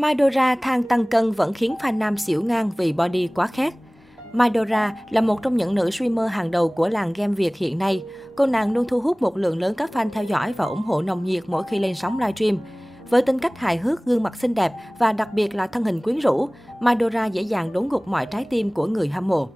Madora than tăng cân vẫn khiến fan nam xỉu ngang vì body quá khét. Madora là một trong những nữ streamer hàng đầu của làng game Việt hiện nay. Cô nàng luôn thu hút một lượng lớn các fan theo dõi và ủng hộ nồng nhiệt mỗi khi lên sóng livestream. Với tính cách hài hước, gương mặt xinh đẹp và đặc biệt là thân hình quyến rũ, Madora dễ dàng đốn gục mọi trái tim của người hâm mộ.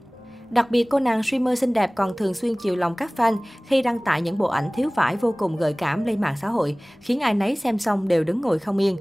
Đặc biệt, cô nàng streamer xinh đẹp còn thường xuyên chiều lòng các fan khi đăng tải những bộ ảnh thiếu vải vô cùng gợi cảm lên mạng xã hội, khiến ai nấy xem xong đều đứng ngồi không yên.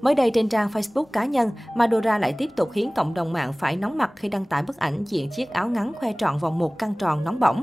Mới đây trên trang Facebook cá nhân, Madora lại tiếp tục khiến cộng đồng mạng phải nóng mặt khi đăng tải bức ảnh diện chiếc áo ngắn khoe trọn vòng một căng tròn nóng bỏng.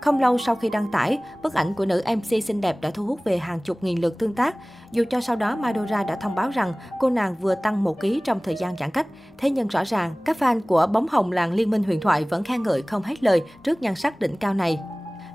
Không lâu sau khi đăng tải, bức ảnh của nữ MC xinh đẹp đã thu hút về hàng chục nghìn lượt tương tác. Dù cho sau đó Madora đã thông báo rằng cô nàng vừa tăng 1 kg trong thời gian giãn cách, thế nhưng rõ ràng các fan của bóng hồng làng Liên minh huyền thoại vẫn khen ngợi không hết lời trước nhan sắc đỉnh cao này.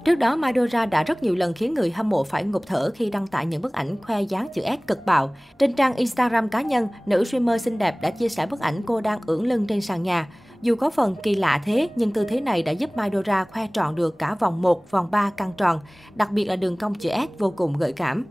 Trước đó, Madora đã rất nhiều lần khiến người hâm mộ phải ngục thở khi đăng tải những bức ảnh khoe dáng chữ S cực bạo. Trên trang Instagram cá nhân, nữ streamer xinh đẹp đã chia sẻ bức ảnh cô đang ưỡn lưng trên sàn nhà. Dù có phần kỳ lạ thế, nhưng tư thế này đã giúp Madora khoe trọn được cả vòng 1, vòng 3 căng tròn, đặc biệt là đường cong chữ S vô cùng gợi cảm.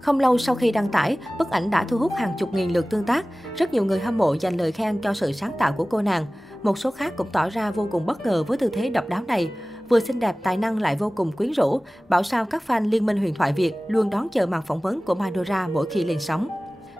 Không lâu sau khi đăng tải, bức ảnh đã thu hút hàng chục nghìn lượt tương tác. Rất nhiều người hâm mộ dành lời khen cho sự sáng tạo của cô nàng. Một số khác cũng tỏ ra vô cùng bất ngờ với tư thế độc đáo này. Vừa xinh đẹp, tài năng lại vô cùng quyến rũ. Bảo sao các fan Liên minh huyền thoại Việt luôn đón chờ màn phỏng vấn của Madora mỗi khi lên sóng.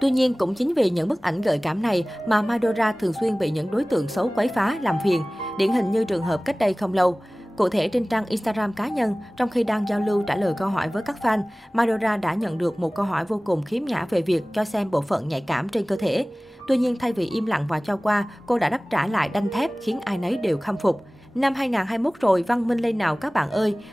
Tuy nhiên, cũng chính vì những bức ảnh gợi cảm này mà Madora thường xuyên bị những đối tượng xấu quấy phá, làm phiền. Điển hình như trường hợp cách đây không lâu. Cụ thể trên trang Instagram cá nhân, trong khi đang giao lưu trả lời câu hỏi với các fan, Madora đã nhận được một câu hỏi vô cùng khiếm nhã về việc cho xem bộ phận nhạy cảm trên cơ thể. Tuy nhiên, thay vì im lặng và cho qua, cô đã đáp trả lại đanh thép khiến ai nấy đều khâm phục. Năm 2021 rồi, văn minh lên nào các bạn ơi,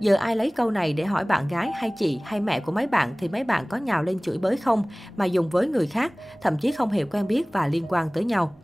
giờ ai lấy câu này để hỏi bạn gái hay chị hay mẹ của mấy bạn thì mấy bạn có nhào lên chửi bới không mà dùng với người khác, thậm chí không hề quen biết và liên quan tới nhau.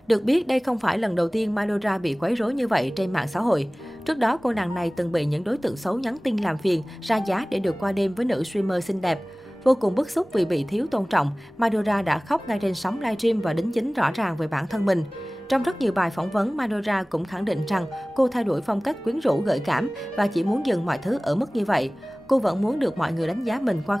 Được biết, đây không phải lần đầu tiên Malora bị quấy rối như vậy trên mạng xã hội. Trước đó, cô nàng này từng bị những đối tượng xấu nhắn tin làm phiền, ra giá để được qua đêm với nữ streamer xinh đẹp. Vô cùng bức xúc vì bị thiếu tôn trọng, Madora đã khóc ngay trên sóng livestream và đính chính rõ ràng về bản thân mình. Trong rất nhiều bài phỏng vấn, Madora cũng khẳng định rằng cô thay đổi phong cách quyến rũ gợi cảm và chỉ muốn dừng mọi thứ ở mức như vậy. Cô vẫn muốn được mọi người đánh giá mình qua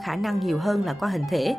khả năng nhiều hơn là qua hình thể.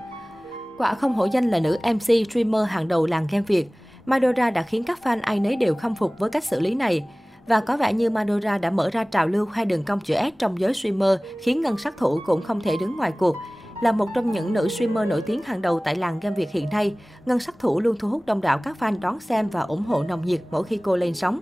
Quả không hổ danh là nữ MC streamer hàng đầu làng game Việt. Madora đã khiến các fan ai nấy đều khâm phục với cách xử lý này. Và có vẻ như Madora đã mở ra trào lưu khoe đường cong chữ S trong giới streamer, khiến ngân sát thủ cũng không thể đứng ngoài cuộc. Là một trong những nữ streamer nổi tiếng hàng đầu tại làng game Việt hiện nay, Ngân sát thủ luôn thu hút đông đảo các fan đón xem và ủng hộ nồng nhiệt mỗi khi cô lên sóng.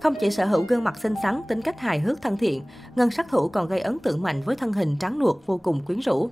Không chỉ sở hữu gương mặt xinh xắn, tính cách hài hước thân thiện, Ngân sát thủ còn gây ấn tượng mạnh với thân hình trắng nuột vô cùng quyến rũ.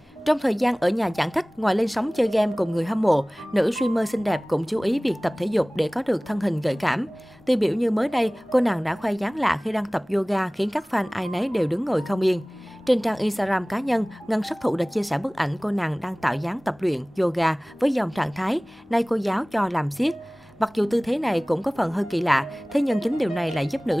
Trong thời gian ở nhà giãn cách, ngoài lên sóng chơi game cùng người hâm mộ, nữ streamer xinh đẹp cũng chú ý việc tập thể dục để có được thân hình gợi cảm. Tiêu biểu như mới đây, cô nàng đã khoe dáng lạ khi đang tập yoga khiến các fan ai nấy đều đứng ngồi không yên. Trên trang Instagram cá nhân, Ngân sắc thụ đã chia sẻ bức ảnh cô nàng đang tạo dáng tập luyện yoga với dòng trạng thái nay cô giáo cho làm siết. Mặc dù tư thế này cũng có phần hơi kỳ lạ, thế nhưng chính điều này lại giúp nữ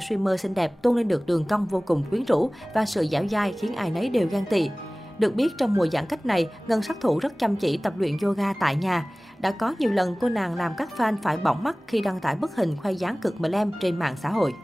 streamer xinh đẹp tôn lên được đường cong vô cùng quyến rũ và sự dẻo dai khiến ai nấy đều ghen tị. Được biết trong mùa giãn cách này, Ngân sát thủ rất chăm chỉ tập luyện yoga tại nhà. Đã có nhiều lần cô nàng làm các fan phải bỏng mắt khi đăng tải bức hình khoe dáng cực mờ lem trên mạng xã hội.